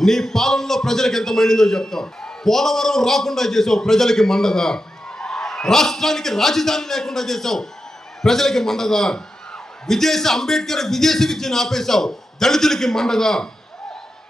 నీ పాలనలో ప్రజలకు ఎంత మండిందో చెప్తాం. పోలవరం రాకుండా చేసావు ప్రజలకి మండదా? రాష్ట్రానికి రాజధాని లేకుండా చేసావు ప్రజలకి మండదా? విదేశ అంబేద్కర్ విదేశీ విద్యను ఆపేశావు దళితులకి మండదా?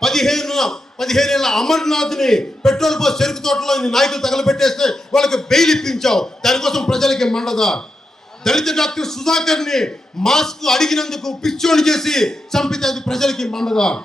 పదిహేను పదిహేనేళ్ళ అమర్నాథ్ని పెట్రోల్ పోస్ట్ చెరుకు తోటలో నాయకులు తగలబెట్టేస్తే వాళ్ళకి బెయిల్ ఇప్పించావు. దానికోసం ప్రజలకి మండదా? దళిత డాక్టర్ సుధాకర్ని మాస్క్ అడిగినందుకు పిచ్చోని చేసి చంపితే అది ప్రజలకి మండదా?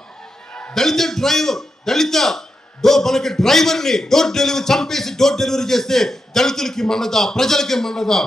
దళిత డ్రైవర్ దళిత డో మనకి డ్రైవర్ని డోర్ డెలివరీ చంపేసి డోర్ డెలివరీ చేస్తే దళితులకి మండదా ప్రజలకి మండదా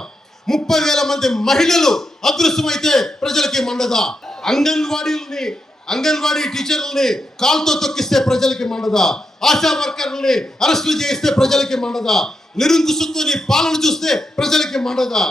ముప్పై వేల మంది మహిళలు అదృశ్యమైతే ప్రజలకి మండదా అంగన్వాడీలని అంగన్వాడీ టీచర్లని కాల్తో తొక్కిస్తే ప్రజలకి మండదా ఆశా వర్కర్లని అరెస్టులు చేయిస్తే ప్రజలకి మండదా నిరుంకుశత్వం పాలన చూస్తే ప్రజలకి మండదా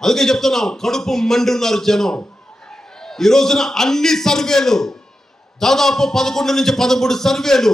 అందుకే చెప్తున్నాం కడుపు మండి ఉన్నారు జనం. ఈ రోజున అన్ని సర్వేలు దాదాపు పదకొండు నుంచి పదమూడు సర్వేలు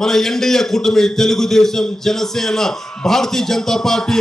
మన ఎన్డీఏ కూటమి తెలుగుదేశం జనసేన భారతీయ జనతా పార్టీ.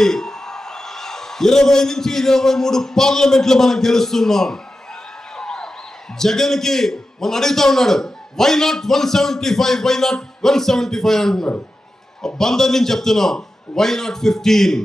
ఇరవై నుంచి ఇరవై మూడు పార్లమెంట్లు మనం గెలుస్తున్నాం. జగన్కి మనం అడుగుతా ఉన్నాడు why not one seventy five why not one seventy five అంటున్నాడు. బందర్ నుంచి చెప్తున్నాం వై నాట్ ఫిఫ్టీన్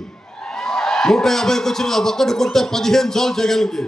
నూట యాభైకి వచ్చిన ఒక్కటి కొడితే పదిహేను చాలు జగన్కి.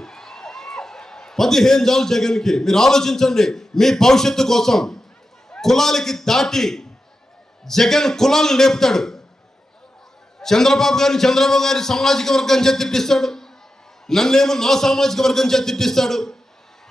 పదిహేను చాలు జగన్కి. మీరు ఆలోచించండి మీ భవిష్యత్తు కోసం కులాలకి దాటి జగన్ కులాలను లేపుతాడు. చంద్రబాబు గారిని చంద్రబాబు గారి సామాజిక వర్గం చేత తిట్టిస్తాడు. నన్నేమో నా సామాజిక వర్గం చేతి తిట్టిస్తాడు.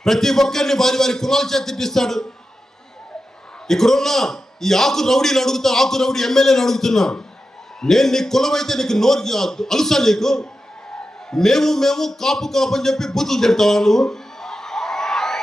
ప్రతి ఒక్కరిని వారి వారి కులాల చేత తిట్టిస్తాడు. ఇక్కడున్న ఈ ఆకు రౌడీని అడుగుతా ఆకు రౌడీ ఎమ్మెల్యేని అడుగుతున్నా నేను నీ కులం అయితే నీకు నోరు అలుసా నీకు? మేము మేము కాపు కాపు అని చెప్పి బూతులు తిడతావా నువ్వు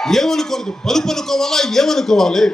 ఏమనుకోలేదు బలుపు అనుకోవాలా ఏమనుకోవాలి?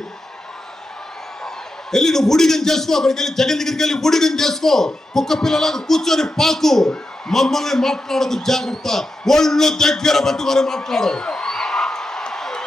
వెళ్ళి నువ్వు ఊడిగం చేసుకో అక్కడికి వెళ్ళి జగన్ దగ్గరికి వెళ్ళి ఊడిగం చేసుకో. కుక్క పిల్లలాగా కూర్చొని పాకు. మమ్మల్ని మాట్లాడదు జాగ్రత్త. ఒళ్ళు దగ్గర పెట్టుకొని మాట్లాడు.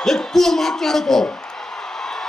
ఎక్కువ మాట్లాడుకో.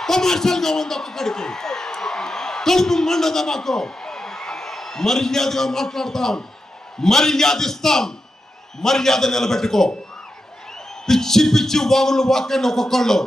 కమర్షియల్గా ఉంది ఒక్కొక్కడికి. కడుపు మండదా మాకు. మర్యాదగా మాట్లాడతాం. మర్యాద ఇస్తాం మర్యాద నిలబెట్టుకో. పిచ్చి పిచ్చి వాగులు వాకండి ఒక్కొక్కళ్ళు.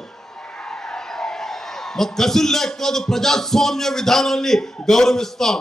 మా కసిల్లే లేక కాదు ప్రజాస్వామ్య విధానాన్ని గౌరవిస్తాం.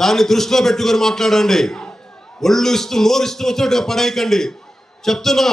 దాన్ని దృష్టిలో పెట్టుకొని మాట్లాడండి. ఒళ్ళు ఇస్తూ నోరు ఇస్తూ వచ్చినట్టుగా పడేయకండి. చెప్తున్నా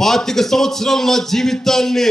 పాతిక సంవత్సరాలు నా జీవితాన్ని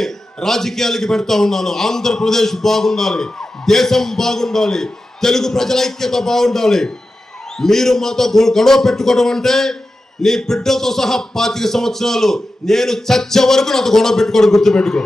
రాజకీయాలకి పెడతా ఉన్నాను. ఆంధ్రప్రదేశ్ బాగుండాలి దేశం బాగుండాలి తెలుగు ప్రజల ఐక్యత బాగుండాలి. మీరు మాతో గొడవ పెట్టుకోవడం అంటే నీ బిడ్డతో సహా పాతిక సంవత్సరాలు నేను చచ్చే వరకు నాతో గొడవ పెట్టుకోవడం గుర్తుపెట్టుకో.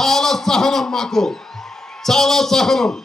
చాలా సహనం మాకు. చాలా సహనం.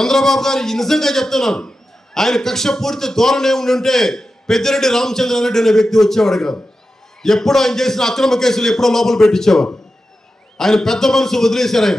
చంద్రబాబు గారు నిజంగా చెప్తున్నాను. ఆయన కక్ష పూర్తి ధోరణి ఉండి ఉంటే పెద్దిరెడ్డి రామచంద్రారెడ్డి అనే వ్యక్తి వచ్చేవాడు కాదు. ఎప్పుడు ఆయన చేసిన అక్రమ కేసులు ఎప్పుడో లోపల పెట్టించేవాడు. ఆయన పెద్ద మనసు వదిలేశారు ఆయన.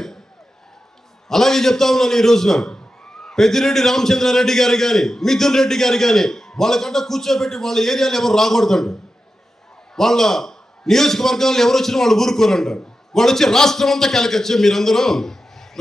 అలాగే చెప్తా ఉన్నాను ఈ రోజున. పెద్దిరెడ్డి రామచంద్రారెడ్డి గారు కానీ మిథున్ రెడ్డి గారు కానీ వాళ్ళకంటే కూర్చోబెట్టి వాళ్ళ ఏరియాలో ఎవరు రాకూడదండి వాళ్ళ నియోజకవర్గాల్లో ఎవరు వచ్చినా వాళ్ళు ఊరుకోరండి వాళ్ళు వచ్చి రాష్ట్రం అంతా కలకచ్చు మీరందరూ.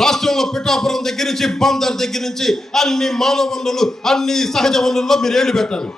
రాష్ట్రంలో పిఠాపురం దగ్గర నుంచి బందర్ దగ్గర నుంచి అన్ని మానవ వనరులు అన్ని సహజ వనరుల్లో మీరు ఏళ్ళు పెట్టాలి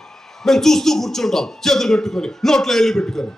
మేము చూస్తూ కూర్చుంటాం చేతులు పెట్టుకొని నోట్లో ఏళ్ళు పెట్టుకొని.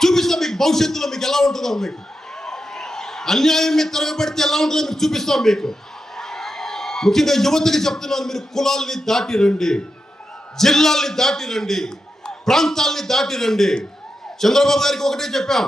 చూపిస్తాం మీకు భవిష్యత్తులో మీకు ఎలా ఉంటుందో మీకు. అన్యాయం మీద తిరగబడితే ఎలా ఉంటుందో మీకు చూపిస్తాం మీకు. ముఖ్యంగా యువతకి చెప్తున్నాను మీరు కులాల్ని దాటి రండి జిల్లాల్ని దాటి రండి ప్రాంతాల్ని దాటి రండి. చంద్రబాబు గారికి ఒకటే చెప్పాం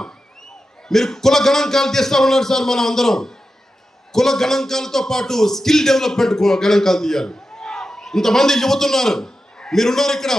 మీరు కుల గణాంకాలు తీస్తా ఉన్నారు సార్ మనం అందరం. కుల గణాంకాలతో పాటు స్కిల్ డెవలప్మెంట్ గణాంకాలు తీయాలి. ఇంతమంది యువతున్నారు మీరున్నారు ఇక్కడ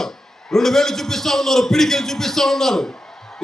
రెండు వేలు చూపిస్తా ఉన్నారు పిడికిలు చూపిస్తా ఉన్నారు.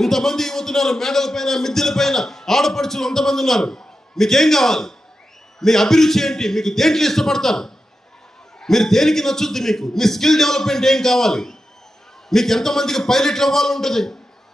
ఇంతమంది యువతున్నారు మేడల పైన మిద్దెల పైన ఆడపడుచులు అంతమంది ఉన్నారు? మీకేం కావాలి? మీ అభిరుచి ఏంటి? మీకు దేంట్లో ఇష్టపడతారు? మీరు దేనికి నచ్చుద్ది మీకు? మీ స్కిల్ డెవలప్మెంట్ ఏం కావాలి? మీకు ఎంతమందికి పైలట్లు అవ్వాలని ఉంటుంది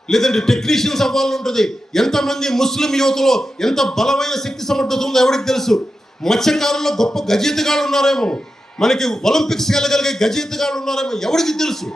లేదంటే టెక్నీషియన్స్ అవ్వాలని ఉంటుంది ఎంతమంది ముస్లిం యువతలో ఎంత బలమైన శక్తి సమర్థత ఉందో ఎవరికి తెలుసు? మత్స్యకారుల్లో గొప్ప గజేతగాళ్ళు ఉన్నారేమో. మనకి ఒలింపిక్స్ వెళ్ళగలిగే గజేతగాళ్ళు ఉన్నారేమో ఎవరికి తెలుసు?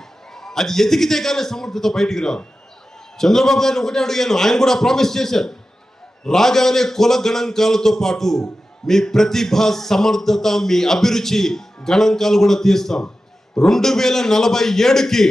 అది ఎతికితే కానీ సమర్థత బయటికి రాదు. చంద్రబాబు గారిని ఒకటే అడిగాను ఆయన కూడా ప్రామిస్ చేశారు. రాగానే కుల గణాంకాలతో పాటు మీ ప్రతిభ సమర్థత మీ అభిరుచి గణాంకాలు కూడా తీస్తాం. రెండు వేల నలభై ఏడుకి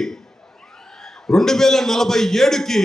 రెండు వేల నలభై ఏడుకి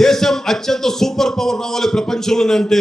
దేశం అత్యంత సూపర్ పవర్ రావాలి ప్రపంచంలోనే అంటే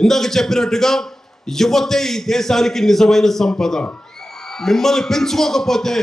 ఇందాక చెప్పినట్టుగా యువతే ఈ దేశానికి నిజమైన సంపద. మిమ్మల్ని పెంచుకోకపోతే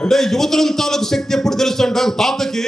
అంటే యువతరం తాలూకు శక్తి ఎప్పుడు తెలుస్తుంట తాతకి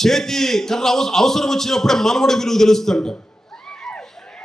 చేతి కర్ర అవసరం వచ్చినప్పుడే మనవడి విలువ తెలుస్తుంట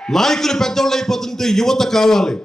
నాయకులు పెద్దవాళ్ళు అయిపోతుంటే యువత కావాలి.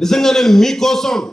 నిజంగా నేను మీకోసం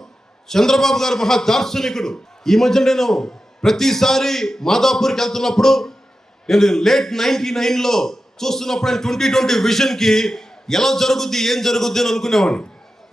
చంద్రబాబు గారు మహా దార్శనికుడు. ఈ మధ్య నేను ప్రతిసారి మాదాపూర్కి వెళ్తున్నప్పుడు నేను లేట్ నైన్టీ నైన్లో చూస్తున్నప్పుడు ఆయన ట్వంటీ ట్వంటీ విజన్కి ఎలా జరుగుద్ది ఏం జరుగుద్ది అని అనుకునేవాడిని.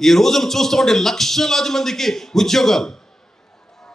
ఈ రోజున చూస్తామంటే లక్షలాది మందికి ఉద్యోగాలు.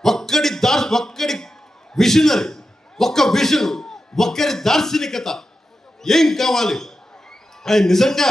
ఒక్కడి దార్ ఒక్కడి విషనరీ ఒక్క విజన్ ఒక్కరి దార్శనికత. ఏం కావాలి? ఆయన నిజంగా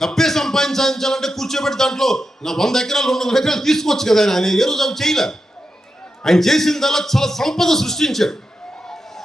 డబ్బే సంపాదించాలంటే కూర్చోబెట్టి దాంట్లో నా వంద ఎకరాలు రెండు వందల ఎకరాలు తీసుకోవచ్చు కదా ఆయన. ఏ రోజు అవి చేయలేదు ఆయన చేసిన చేసిందల్లా చాలా సంపద సృష్టించాడు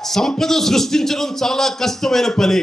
సంపద సృష్టించడం చాలా కష్టమైన పని.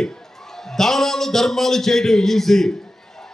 దానాలు ధర్మాలు చేయడం ఈజీ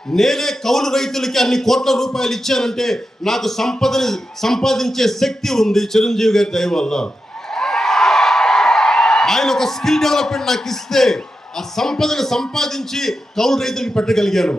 నేనే కౌలు రైతులకి అన్ని కోట్ల రూపాయలు ఇచ్చానంటే నాకు సంపదని సంపాదించే శక్తి ఉంది. చిరంజీవి గారి దయ వల్ల. ఆయన ఒక స్కిల్ డెవలప్మెంట్ నాకు ఇస్తే ఆ సంపదను సంపాదించి కౌలు రైతులకు పెట్టగలిగాను.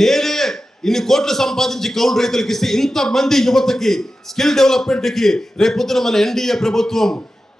నేనే ఇన్ని కోట్లు సంపాదించి కౌలు రైతులకు ఇస్తే ఇంతమంది యువతకి స్కిల్ డెవలప్మెంట్కి రేపొద్దున మన ఎన్డీఏ ప్రభుత్వం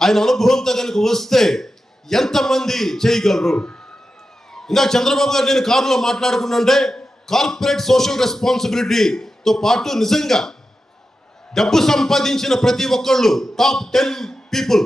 ఆయన అనుభవంతో కనుక వస్తే ఎంతమంది చేయగలరు? ఇందాక చంద్రబాబు గారు నేను కారులో మాట్లాడుకుంటుంటే కార్పొరేట్ సోషల్ రెస్పాన్సిబిలిటీతో పాటు నిజంగా డబ్బు సంపాదించిన ప్రతి ఒక్కళ్ళు టాప్ టెన్ పీపుల్.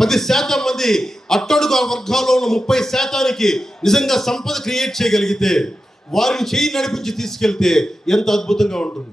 పది శాతం మంది అట్టడుగు వర్గాల్లో ఉన్న ముప్పై శాతానికి నిజంగా సంపద క్రియేట్ చేయగలిగితే వారిని చేయి నడిపించి తీసుకెళ్తే ఎంత అద్భుతంగా ఉంటుంది.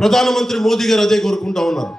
ప్రధానమంత్రి మోదీ గారు అదే కోరుకుంటా ఉన్నారు.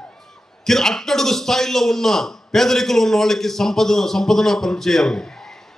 అట్టడుగు స్థాయిలో ఉన్న పేదరికలు ఉన్న వాళ్ళకి సంపద సంపదన పనులు చేయాలని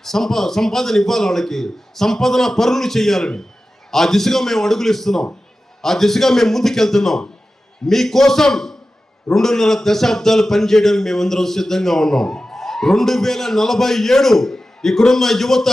సంప సంపాదన ఇవ్వాలి వాళ్ళకి సంపాదన పనులు చేయాలని. ఆ దిశగా మేము అడుగులు ఇస్తున్నాం ఆ దిశగా మేము ముందుకెళ్తున్నాం. మీకోసం రెండున్నర దశాబ్దాలు పనిచేయడానికి మేమందరం సిద్ధంగా ఉన్నాం. రెండు వేల నలభై ఏడు ఇక్కడున్న యువత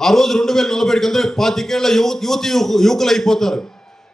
ఆ రోజు రెండు వేల నలభై ఏడుకి అందరూ పాతికేళ్ళ యువ యువతి యువకు- యువకులు అయిపోతారు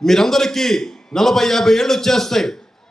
మీరందరికీ నలభై యాభై ఏళ్ళు వచ్చేస్తాయి.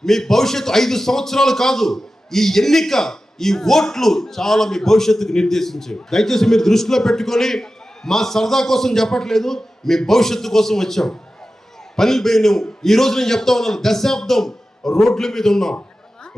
మీ భవిష్యత్తు ఐదు సంవత్సరాలు కాదు ఈ ఎన్నిక ఈ ఓట్లు చాలా మీ భవిష్యత్తుకు నిర్దేశించేవి. దయచేసి మీరు దృష్టిలో పెట్టుకొని మా సరదా కోసం చెప్పట్లేదు మీ భవిష్యత్తు కోసం వచ్చాం. పనులు పోయిన ఈ రోజు నేను చెప్తా ఉన్నాను దశాబ్దం రోడ్ల మీద ఉన్నాం.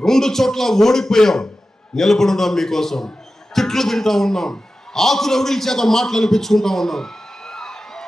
రెండు చోట్ల ఓడిపోయాం. నిలబడి ఉన్నాం మీకోసం. తిట్లు తింటా ఉన్నాం. ఆకులు ఎవడిల చేత మాటలు అనిపించుకుంటా ఉన్నాం.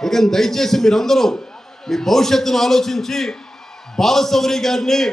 అందుకని దయచేసి మీరందరూ మీ భవిష్యత్తును ఆలోచించి బాలసౌరి గారిని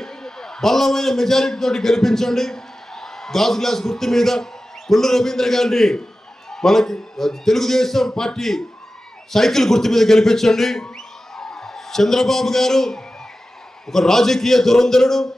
బలమైన మెజారిటీ తోటి గెలిపించండి. గాజు గ్లాస్ గుర్తు మీద కుళ్ళు రవీంద్ర గారిని మనకి తెలుగుదేశం పార్టీ సైకిల్ గుర్తు మీద గెలిపించండి. చంద్రబాబు గారు ఒక రాజకీయ దురంధరుడు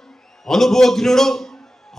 అనుభవజ్ఞుడు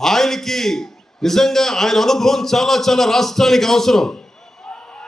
ఆయనకి నిజంగా ఆయన అనుభవం చాలా చాలా రాష్ట్రానికి అవసరం.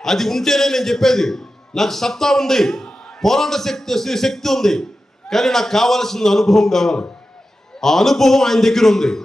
అది ఉంటేనే నేను చెప్పేది. నాకు సత్తా ఉంది. పోరాట శక్తి శక్తి ఉంది. కానీ నాకు కావాల్సిన అనుభవం కావాలి. ఆ అనుభవం ఆయన దగ్గర ఉంది.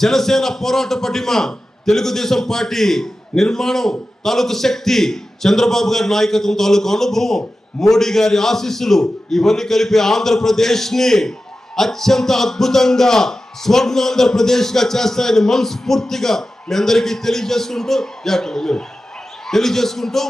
జనసేన పోరాట పటిమ తెలుగుదేశం పార్టీ నిర్మాణం తాలూకు శక్తి చంద్రబాబు గారి నాయకత్వం తాలూకు అనుభవం మోడీ గారి ఆశీస్సులు ఇవన్నీ కలిపి ఆంధ్రప్రదేశ్ని అత్యంత అద్భుతంగా స్వర్ణాంధ్రప్రదేశ్గా చేస్తాయని మనస్ఫూర్తిగా మీ అందరికీ తెలియజేసుకుంటూ తెలియజేసుకుంటూ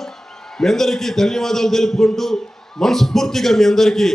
మీ అందరికీ ధన్యవాదాలు తెలుపుకుంటూ మనస్ఫూర్తిగా మీ అందరికీ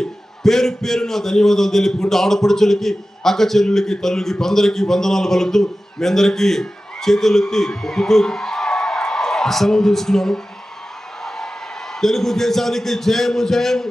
పేరు పేరున ధన్యవాదాలు తెలుపుకుంటూ ఆడపడుచులకి అక్క చెల్లెలకి తల్లులకి అందరికీ వందనాలు పలుకుతూ మీ అందరికీ చేతులెత్తి ఒప్పుతూ సెలవు తీసుకున్నాను. తెలుగుదేశానికి జయము జయము.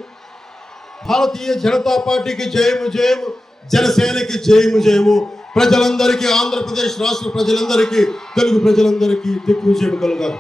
భారతీయ జనతా పార్టీకి జయము జయము. జనసేనకి జయము జయము. ప్రజలందరికీ ఆంధ్రప్రదేశ్ రాష్ట్ర ప్రజలందరికీ తెలుగు ప్రజలందరికీ దిక్కు జయము కలుగారు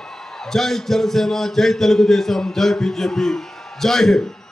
జై జనసేన జై తెలుగుదేశం జై బీజేపీ. జై హింద్.